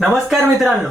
नमस्कार मित्रांनो.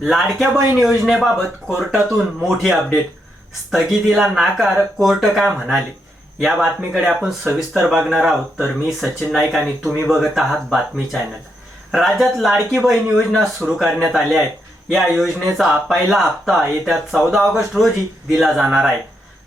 लाडक्या बहीण योजनेबाबत कोर्टातून मोठी अपडेट. स्थगितीला नाकार कोर्ट काय म्हणाले? या बातमीकडे आपण सविस्तर बघणार आहोत. तर मी सचिन नाईक आणि तुम्ही बघत आहात बातमी चॅनल. राज्यात लाडकी बहीण योजना सुरू करण्यात आली आहे. या योजनेचा पहिला हप्ता येत्या चौदा ऑगस्ट रोजी दिला जाणार आहे.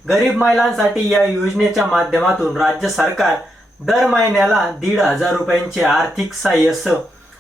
गरीब महिलांसाठी या योजनेच्या माध्यमातून राज्य सरकार दर महिन्याला दीड हजार रुपयांचे आर्थिक सहाय्य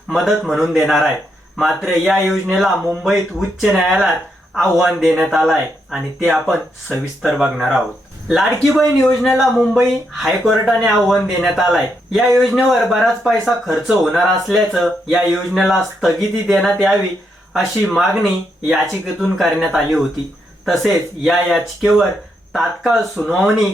मदत म्हणून देणार आहे. मात्र या योजनेला मुंबईत उच्च न्यायालयात आव्हान देण्यात आलं आहे आणि ते आपण सविस्तर बघणार आहोत. लाडकी बहीण योजनेला मुंबई हायकोर्टाने आव्हान देण्यात आलंय. या योजनेवर बराच पैसा खर्च होणार असल्याचं या योजनेला स्थगिती देण्यात यावी अशी मागणी याचिकेतून करण्यात आली होती. तसेच या याचिकेवर तात्काळ सुनावणी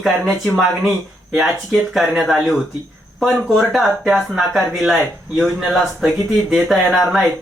करण्याची मागणी याचिकेत करण्यात आली होती. पण कोर्टात त्यास नकार दिलाय. योजनेला स्थगिती देता येणार नाहीत.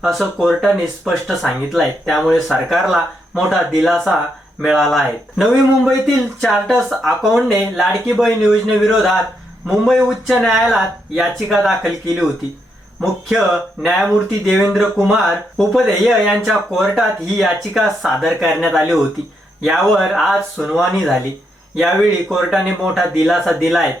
असं कोर्टाने स्पष्ट सांगितलंय. त्यामुळे सरकारला मोठा दिलासा मिळाला आहे. नवी मुंबईतील चार्टर्स अकाउंटने लाडकी बहीण योजनेविरोधात मुंबई उच्च न्यायालयात याचिका दाखल केली होती. मुख्य न्यायमूर्ती देवेंद्र कुमार उपधेय यांच्या कोर्टात ही याचिका सादर करण्यात आली होती. यावर आज सुनावणी झाली. यावेळी कोर्टाने मोठा दिलासा दिलाय.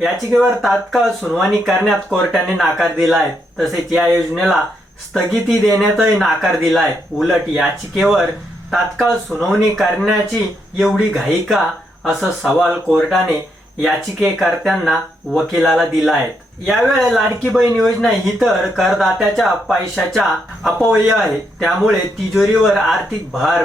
याचिकेवर तात्काळ सुनावणी करण्यात कोर्टाने नाकार दिलाय. तसेच या योजनेला स्थगिती देण्यातही नाकार दिलाय. उलट याचिकेवर तात्काळ सुनावणी करण्याची एवढी घाई का? असं सवाल कोर्टाने याचिकेकर्त्यांना वकिलाला दिला आहे यावेळी लाडकी बहीण योजना ही तर करदात्याच्या पैशाच्या अपव्यय आहे. त्यामुळे तिजोरीवर आर्थिक भार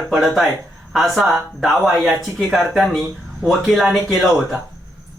पडत आहे असा दावा याचिकेकर्त्यांनी वकिलाने केला होता.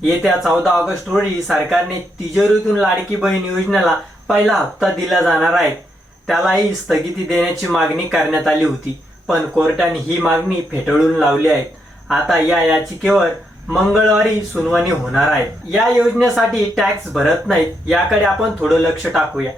येत्या चौदा ऑगस्ट रोजी सरकारने तिजोरीतून लाडकी बहीण योजनेला पहिला हप्ता दिला जाणार आहे. त्यालाही स्थगिती देण्याची मागणी करण्यात आली होती. पण कोर्टाने ही मागणी फेटाळून लावली आहे. आता या याचिकेवर मंगळवारी सुनावणी होणार आहे. या योजनेसाठी टॅक्स भरत नाहीत याकडे आपण थोडं लक्ष टाकूया.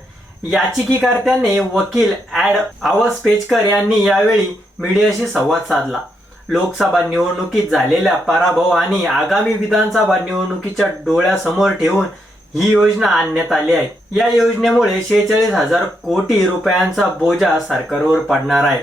याचिकेकर्त्याने वकील ऍड आवाज पेचकर यांनी यावेळी मीडियाशी संवाद साधला. लोकसभा निवडणुकीत झालेल्या पराभव आणि आगामी विधानसभा निवडणुकीच्या डोळ्यासमोर ठेवून ही योजना आणण्यात आली आहे. या योजनेमुळे शेहेचाळीस हजार कोटी रुपयांचा बोजा सरकारवर पडणार आहे.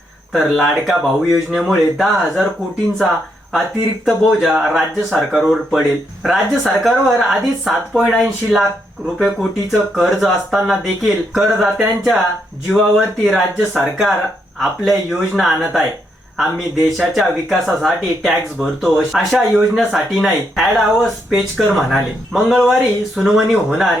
तर लाडका भाऊ योजनेमुळे दहा हजार कोटींचा अतिरिक्त बोजा राज्य सरकारवर पडेल. राज्य सरकारवर आधीच सात पॉईंट ऐंशी लाख रुपये कोटीचं कर्ज असताना देखील करदात्यांच्या जीवावरती राज्य सरकार आपल्या योजना आणत आहे. आम्ही देशाच्या विकासासाठी टॅक्स भरतो अशा योजनेसाठी नाही ऍड आवर्स पेचकर म्हणाले. मंगळवारी सुनावणी होणार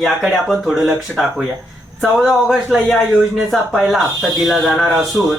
याकडे आपण थोडं लक्ष टाकूया. चौदा ऑगस्टला या योजनेचा पहिला हप्ता दिला जाणार असून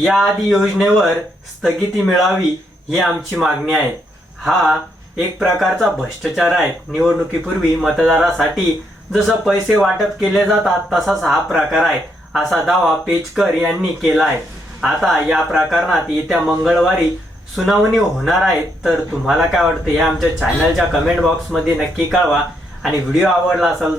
याआधी योजनेवर स्थगिती मिळावी ही आमची मागणी आहे. हा एक प्रकारचा भ्रष्टाचार आहे. निवडणुकीपूर्वी मतदारासाठी जसं पैसे वाटप केले जातात तसाच हा प्रकार आहे असा दावा पेचकर यांनी केला आहे. आता या प्रकरणात येत्या मंगळवारी सुनावणी होणार आहे. तर तुम्हाला काय वाटतं हे आमच्या चॅनलच्या कमेंट बॉक्समध्ये नक्की कळवा. आणि व्हिडिओ आवडला असेल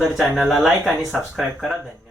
तर चॅनलला लाईक आणि सबस्क्राईब करा. धन्यवाद.